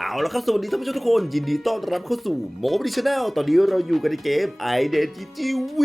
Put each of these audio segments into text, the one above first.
เอาละครับสวัสดีท่านผู้ชมทุกคน ยินดีต้อนรับเข้าสู่โมบิชแนลตอนนี้เราอยู่กันในเกม Identity V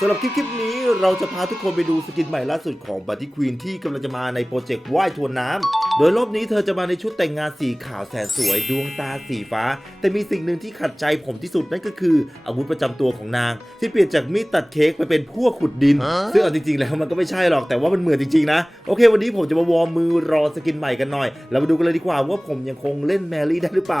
สำหรับคลิปคลิปนี้เราจะพาทุกคนไปดูสกินใหม่ล่าสุดของบัตตี้ควีนที่กำลังจะมาในโปรเจกต์ว่ายทวนน้ำโดยรอบนี้เธอจะมาในชุดแต่งงานสีขาวแสนสวยดวงตาสีฟ้า แต่มีสิ่งหนึ่งที่ขัดใจผมที่สุดนั่นก็คือ อาวุธประจำตัวของนาง ที่เปลี่ยนจากมีดตัดเค้กไปเป็นพวกขุดดิน ซึ่งเอาจริงๆแล้วมันก็ไม่ใช่หรอกแต่ว่ามันเหมือนจริงๆนะโอเค วันนี้ผมจะมาวอร์มมือรอสกินใหม่กันหน่อยเราไปดูกันเลยดีกว่าว่าผมยังคงเล่นแมรี่ได้หรือเปล่า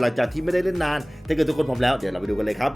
หลังจากที่ไม่ได้เล่นนานถ้าเกิดทุกคนพร้อมแล้วเดี๋ยวเราไปดูกันเลยครับ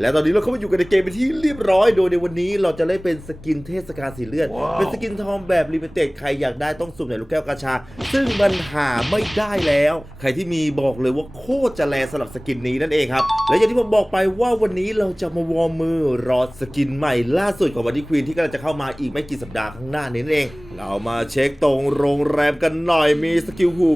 และตอนนี้เราเข้ามาอยู่กันในเกมเป็นที่เรียบร้อย โดยในวันนี้เราจะได้เป็นสกินเทศกาลสีเลือดเป็นสกินทองแบบลิมิเต็ดใครอยากได้ต้องสุ่มในลูกแก้วกาชา ซึ่งมันหาไม่ได้แล้ว ใครที่มีบอกเลยว่าโคตรจะแลสำหรับสกินนี้นั่นเองครับ และอย่างที่ผมบอกไปว่าวันนี้เราจะมาวอร์มมือรอสกินใหม่ล่าสุดของวันที่ควีนที่กำลังจะเข้ามาอีกไม่กี่สัปดาห์ข้างหน้านี้นั่นเอง เรามาเช็คตรงโรงแรมกันหน่อยมีสกิลหู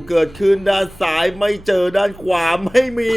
เกิดขึ้นด้านซ้ายไม่เจอด้านขวาไม่มี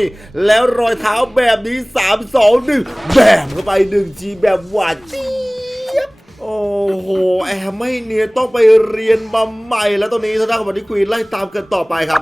แล้วรอยเท้าแบบนี้3 2 1แบบเข้าไป1ทีแบบหวานเจี๊ยบโอ้โหแอมไม่เนียต้องไปเรียนมาใหม่แล้วตอนนี้ทางด้านของบันทีควีนไล่ตามกันต่อไปครับ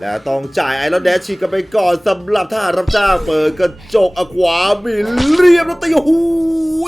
และต้องจ่ายไอรอนแดชฉีกกันไปก่อนสำหรับทหารับจ้างเปิดกระจกอขวาบินเรียบแล้วตีหู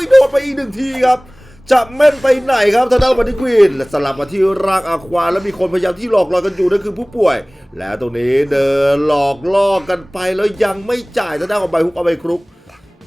ยโดนไปอีกหนึ่งทีครับจะแม่นไปไหนครับทางด้านบันทีควีนและสลับมาที่ร่างอควาแล้วมีคนพยายามที่หลอกลอกันอยู่นั่นคือผู้ป่วย และตรงนี้เดินหลอกล่อกันไปแล้วยังไม่จ่ายทางด้านของใบฮุกเอาไปครุก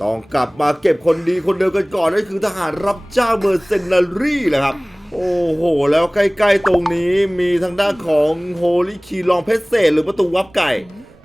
ต้องกลับมาเก็บคนดีคนเดิมกันก่อนนั่นคือทหารรับจ้างเมอร์เซนารี่แหละครับ โอ้โห แล้วใกล้ๆตรงนี้มีทางด้านของโฮลิคีลองเพชรเศษหรือประตูวับไก่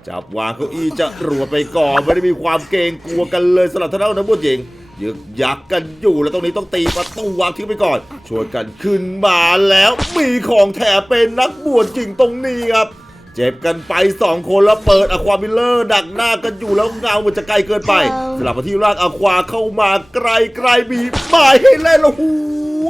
จับวางเก้าอี้จะรัวไปก่อน ไม่ได้มีความเกรงกลัวกันเลยสำหรับทางด้านนักบวชหญิงยึกยักกันอยู่แล้วตรงนี้ต้องตีประตูวางทิ้งไปก่อนช่วยกันขึ้นมาแล้วมีของแถมเป็นนักบวชหญิงตรงนี้ครับ เจ็บกันไป 2 คนแล้วเปิดอความิลเลอร์ดักหน้ากันอยู่แล้วเงามันจะไกลเกินไปสลับมาที่ร่างอควาเข้ามาไกลไกลบีบหมายให้เล่นแล้วหู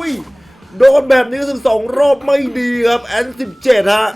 ยโดนแบบนี้ถึงสองรอบไม่ดีครับแอนสิบเจ็ดฮะ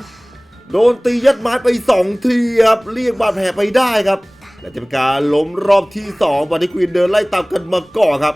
โดนตียัดไม้ไป 2 ทีครับเรียกบาดแผลไปได้ครับ และจะเป็นการล้มรอบที่2วันที่ควีนเดินไล่ตามกันมาก่อนครับ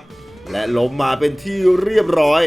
และล้มมาเป็นที่เรียบร้อย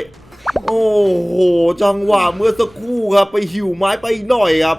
โอ้โห จังหวะเมื่อสักครู่ครับ ไปหิวไม้ไปหน่อยครับ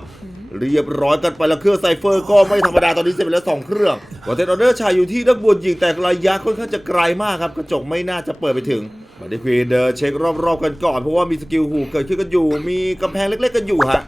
เรียบร้อยกันไปแล้วเครื่องไซเฟอร์ก็ไม่ธรรมดาตอนนี้เสร็จไปแล้ว2เครื่องวอเทนออเดอร์ชายอยู่ที่นักบวชหญิงแต่ระยะค่อนข้างจะไกลมากครับกระจกไม่น่าจะเปิดไปถึงบัตตี้ควีนเดินเช็ครอบๆกันก่อนเพราะว่ามีสกิลหูเกิดขึ้นกันอยู่ มีกำแพงเล็กๆกันอยู่ฮะ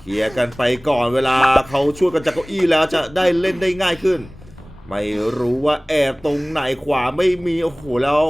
เคลียร์กันไปก่อนเวลาเขาช่วยกันจากเก้าอี้แล้วจะได้เล่นได้ง่ายขึ้น ไม่รู้ว่าแอบตรงไหนขวาไม่มีโอ้โหแล้ว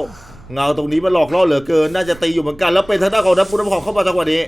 เงาตรงนี้มันหลอกล่อเหลือเกิน น่าจะตีอยู่เหมือนกัน แล้วเป็นทางด้านของนักบุญน้ำหอมเข้ามาจังหวะนี้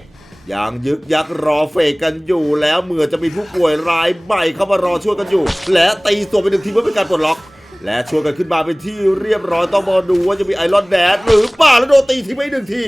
ยังยึกยักรอเฟกกันอยู่ แล้วเหมือนจะมีผู้ป่วยรายใหม่เข้ามารอช่วยกันอยู่ และตีส่วนไปหนึ่งทีเพื่อเป็นการปลดล็อก และช่วยกันขึ้นมาเป็นที่เรียบร้อยต้องมาดูว่าจะมีไอรอนแดดหรือเปล่าแล้วโดนตีทีไม่หนึ่งที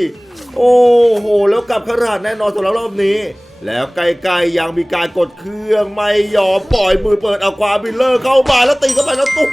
โอ้โห แล้วกลับขนาดแน่นอนสำหรับรอบนี้ แล้วใกล้ๆยังมีการกดเครื่องไม่ยอมปล่อยมือเปิดเอาความบิลเลอร์เข้ามาแล้วตีเข้าไปแล้วตู้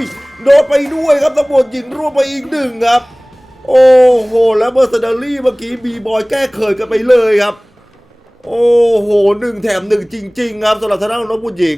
ยโดนไปด้วยครับตำรวจหญิงร่วมไปอีกหนึ่งครับ โอ้โห แล้วเมอร์เซนารี่เมื่อกี้บีบอยแก้เขินกันไปเลยครับ โอ้โหหนึ่งแถมหนึ่งจริง ๆ ครับสำหรับทางด้านของน้องผู้หญิง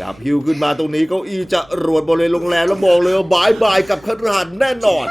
จับฮิวขึ้นมาตรงนี้เก้าอี้จะรวดบริเวณโรงแรมแล้วบอกเลยว่าบายบายกับขนาดแน่นอน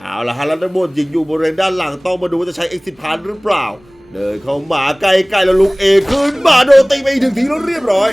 เอาละฮะแล้วนักบวชหญิงอยู่บริเวณด้านหลังต้องมาดูว่าจะใช้เอ็กซิพานหรือเปล่า เดินเข้ามาใกล้ๆแล้วลุกเอขึ้นมาโดนตีไปอีกถึงทีแล้วเรียบร้อย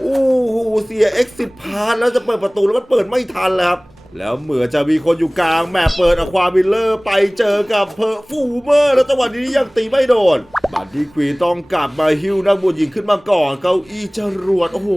โอ้โหเสียเอ็กซิสพานแล้วจะเปิดประตูแล้วมันเปิดไม่ทันแล้วครับแล้วเหมือนจะมีคนอยู่กลางแมปเปิดอควาวิลเลอร์ไปเจอกับเพอร์ฟูเมอร์ แล้วจังหวะนี้ยังตีไม่โดนบัตตี้ควีนต้องกลับมาฮิวนักบวชหญิงขึ้นมาก่อน เก้าอี้จรวดโอ้โห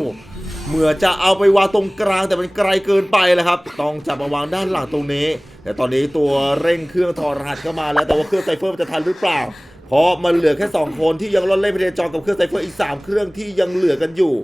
เหมือนจะเอาไปวางตรงกลางแต่มันไกลเกินไปแล้วครับ ต้องจับมาวางด้านหลังตรงนี้ แต่ตอนนี้ตัวเร่งเครื่องถอดรหัสเข้ามาแล้วแต่ว่าเครื่องไซเฟอร์มันจะทันหรือเปล่า เพราะมันเหลือแค่ 2 คนที่ยังรอดเล่นพเดจรกับเครื่องไซเฟอร์อีก 3 เครื่องที่ยังเหลือกันอยู่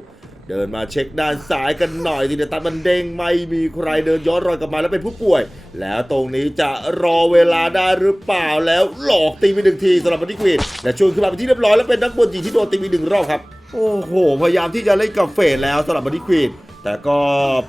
เดินมาเช็คด้านซ้ายกันหน่อยทีเดียวตัดมันเด้งไม่มีใครเดินย้อนรอยกลับมาแล้วเป็นผู้ป่วย แล้วตรงนี้จะรอเวลาได้หรือเปล่าแล้วหลอกตีไปหนึ่งทีสำหรับบันที่ควีนและชวนขึ้นมาเป็นที่เรียบร้อยแล้วเป็นนักบอลหญิงที่โดนตีไปหนึ่งรอบครับโอ้โหพยายามที่จะเล่นกับเฟดแล้วสำหรับบันที่ควีนแต่ก็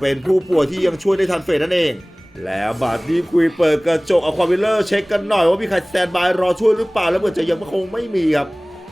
เป็นผู้ป่วยที่ยังช่วยได้ทันเฟดนั่นเอง แล้วบัดดี้ควีนเปิดกระจกเอาความวิลเลอร์เช็คกันหน่อยว่ามีใครสแตนบายรอช่วยหรือเปล่าแล้วเหมือนจะยังคงไม่มีครับ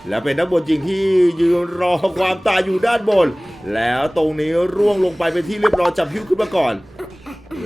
แล้วเป็นนักบอลหญิงที่ยืนรอความตายอยู่ด้านบน แล้วตรงนี้ร่วงลงไปเป็นที่เรียบร้อยจับพิ้วขึ้นมาก่อน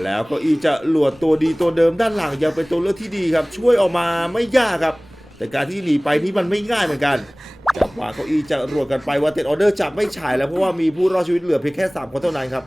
แล้วก็อีจะหลวดตัวดีตัวเดิมด้านหลังยังเป็นตัวเลือกที่ดีครับ ช่วยออกมาไม่ยากครับ แต่การที่หนีไปนี่มันไม่ง่ายเหมือนกันจับวาเก้าอี้จะรวดกันไปว่าเต็ดออเดอร์จับไม่ฉายแล้วเพราะว่ามีผู้รอดชีวิตเหลือเพียงแค่3คนเท่านั้นครับ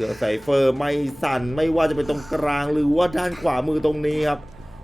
เสืองไซเฟอร์ไม่สั่นไม่ว่าจะเป็นตรงกลางหรือว่าด้านขวามือตรงนี้ครับ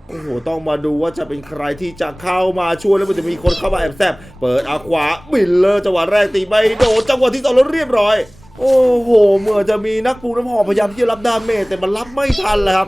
โอ้โห ต้องมาดูว่าจะเป็นใครที่จะเข้ามาช่วยแล้วมันจะมีคนเข้ามาแอบแซบเปิดอาขวาบินเลอร์จังหวะแรกตีไม่โดนจังหวะที่สองแล้วเรียบร้อย โอ้โหเมื่อจะมีนักปูน้ำหอมพยายามที่จะรับดาเมจแต่มันรับไม่ทันแล้วครับ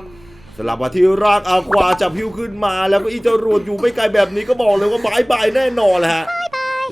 สลับมาที่รากอาควาจับพิวขึ้นมาแล้วก็อีจรวดอยู่ไม่ไกลแบบนี้ก็บอกเลยว่าบายบายแน่นอนแหละฮะ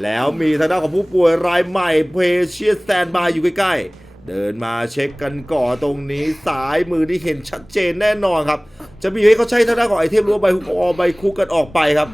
แล้วมีทางด้านของผู้ป่วยรายใหม่เพเชียสแตนบายอยู่ใกล้ๆ เดินมาเช็คกันก่อนตรงนี้สายมือที่เห็นชัดเจนแน่นอนครับ จะมีให้เขาใช้ทางด้านของไอเทมหรือว่าใบฮุกออใบคุกกันออกไปครับ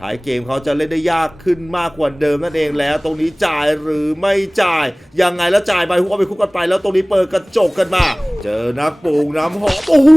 ท้ายเกมเขาจะเล่นได้ยากขึ้นมากกว่าเดิมนั่นเองแล้ว ตรงนี้จ่ายหรือไม่จ่าย ยังไงแล้วจ่ายใบฮุกเอาไปคุกกันไป แล้วตรงนี้เปิดกระจกกันมา เจอนักปลูกน้ำหอมโอ้โห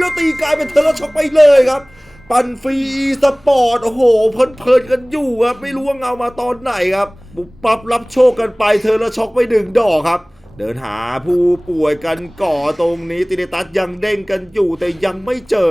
แล้วตีกลายเป็นเทอร์ลช็อกไปเลยครับ ปันฟรีสปอร์ตโอ้โหเพลินๆกันอยู่ครับไม่รู้ว่าเงามาตอนไหนครับบุบปับรับโชคกันไปเธอละช็อกไปหนึ่งดอกครับ เดินหาผู้ป่วยกันก่อตรงนี้ติเนตัสยังเด้งกันอยู่แต่ยังไม่เจอ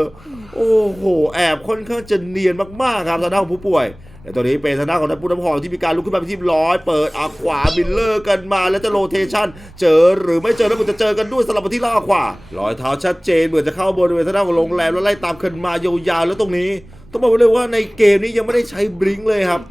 โอ้โห แอบค่อนข้างจะเนียนมากๆครับทางด้านของผู้ป่วยแต่ตัวนี้เป็นทางด้านของนักบุญน้ำหอมที่มีการลุกขึ้นมาเป็นทีมร้อยเปิดอาขวาบิลเลอร์กันมาแล้วจะโรเทชันเจอหรือไม่เจอแล้วมันจะเจอกันด้วยสลับมาที่ล่างขวารอยเท้าชัดเจนเหมือนจะเข้าบริเวณทางด้านของโรงแรมแล้วไล่ตามกันมายาวๆแล้วตรงนี้ ต้องบอกไว้เลยว่าในเกมนี้ยังไม่ได้ใช้บลิงก์เลยครับ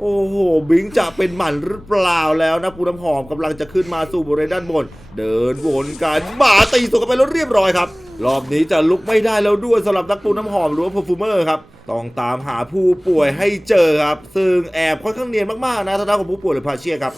โอ้โห บิงจะเป็นหมันหรือเปล่าแล้วนะปูน้ำหอมกำลังจะขึ้นมาสู่บริเวณด้านบน เดินวนกันหมาตีส่งกันไปแล้วเรียบร้อยครับ รอบนี้จะลุกไม่ได้แล้วด้วยสำหรับนักปูน้ำหอมหรือว่าเพอร์ฟูเมอร์ครับ ต้องตามหาผู้ป่วยให้เจอครับ ซึ่งแอบค่อนข้างเนียนมากๆนะทางด้านของผู้ป่วยหรือพาเชียครับ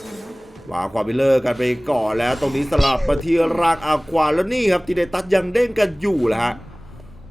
วางความไปเลอร์กันไปก่อนแล้ว ตรงนี้สลับมาที่รากอาควาแล้วนี่ครับตีเดตัสยังเด้งกันอยู่แหละฮะ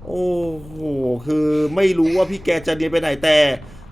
โอ้โหคือไม่รู้ว่าพี่แกจะเดียนไปไหนแต่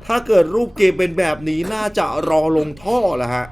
ถ้าเกิดรูปเกมเป็นแบบนี้น่าจะรอลงท่อแหละฮะ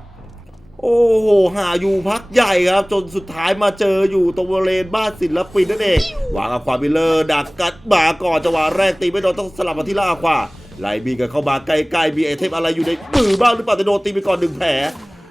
โอ้โห หาอยู่พักใหญ่ครับ จนสุดท้ายมาเจออยู่ตรงบริเวณบ้านศิลปินนั่นเองวางอาควาบิลเลอร์ดักกัดบาก่อนจังหวะแรกตีไม่โดนต้องสลับมาที่ล่าอาควาไล่บีกันเข้ามาใกล้ๆมีไอเทมอะไรอยู่ในมือบ้างหรือเปล่าแต่โดนตีไปก่อนหนึ่งแผล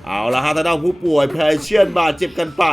เอาละฮะทางด้านผู้ป่วยแพเชียนบาดเจ็บกันไป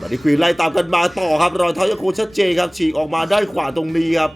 บัดดี้ควีนไล่ตามกันมาต่อครับรอยเท้ายังคงชัดเจนครับฉีกออกมาด้านขวาตรงนี้ครับ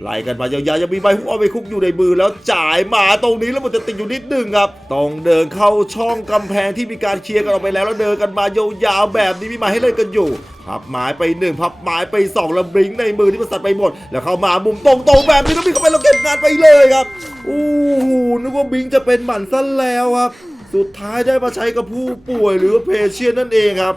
ไล่กันมายาวๆยังมีใบฮุกเอาไปคุกอยู่ในมือแล้วจ่ายมาตรงนี้แล้วมันจะติดอยู่นิดนึงครับต้องเดินเข้าช่องกำแพงที่มีการเคลียร์กันออกไปแล้วแล้วเดินกันมายาวๆแบบนี้มีมาให้เล่นกันอยู่พับไม้ไปหนึ่งพับไม้ไปสองแล้วบลิงในมือที่มันสัตว์ไปหมด แล้วเข้ามามุมตรงๆแบบนี้แล้วมีเข้าไปแล้วเก็บงานไปเลยครับอู้หูนึกว่าบิงจะเป็นหมันซะแล้วครับ สุดท้ายได้มาใช้กับผู้ป่วยหรือว่าเพเชียนนั่นเองครับ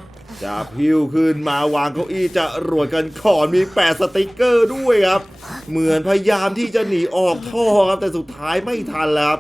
จะพิ้วขึ้นมาวางเก้าอี้จะรวดกันก่อนมีแปะสติกเกอร์ด้วยครับ เหมือนพยายามที่จะหนีออกท่อครับแต่สุดท้ายไม่ทันแล้วครับ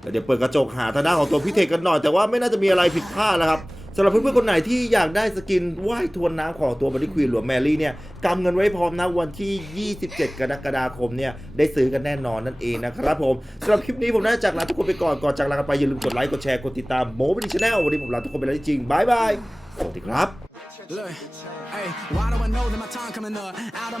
แล้วเดี๋ยวเปิดกระจกหาทางด้านของตัวพิเทคกันหน่อยแต่ว่าไม่น่าจะมีอะไรผิดพลาดแล้วครับสำหรับเพื่อนๆคนไหนที่อยากได้สกินว่ายทวนน้ำของตัวบันดี้ควีนหรือแมรี่เนี่ยกำเงินไว้พร้อมนะวันที่ 27 กรกฎาคมเนี่ยได้ซื้อกันแน่นอนนั่นเองนะครับผมสำหรับคลิปนี้ผมน่าจะจากลาทุกคนไปก่อนก่อนจากลากันไปอย่าลืมกดไลค์กดแชร์กดติดตามโมบันดี้ชาแนลวันนี้ผมลาทุกคนไปแล้วจริงๆบายบายสวัสดีครับ Look, hey, why do I know that my time coming up? Out of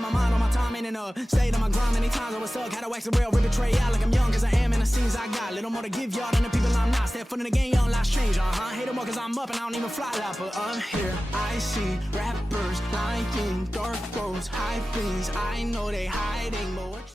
my mind, all my time ain't enough. Stayed on my grind many times, I was stuck. Had to wax the real, rip betray out like I'm young, cause I am in the scenes I got. Little more to give y'all than the people I'm not. Step foot in the game, young life's change, uh huh. Hate them more cause I'm up and I don't even fly like, but I'm here. I see rappers lying, dark roads, high things. I know they hiding, but what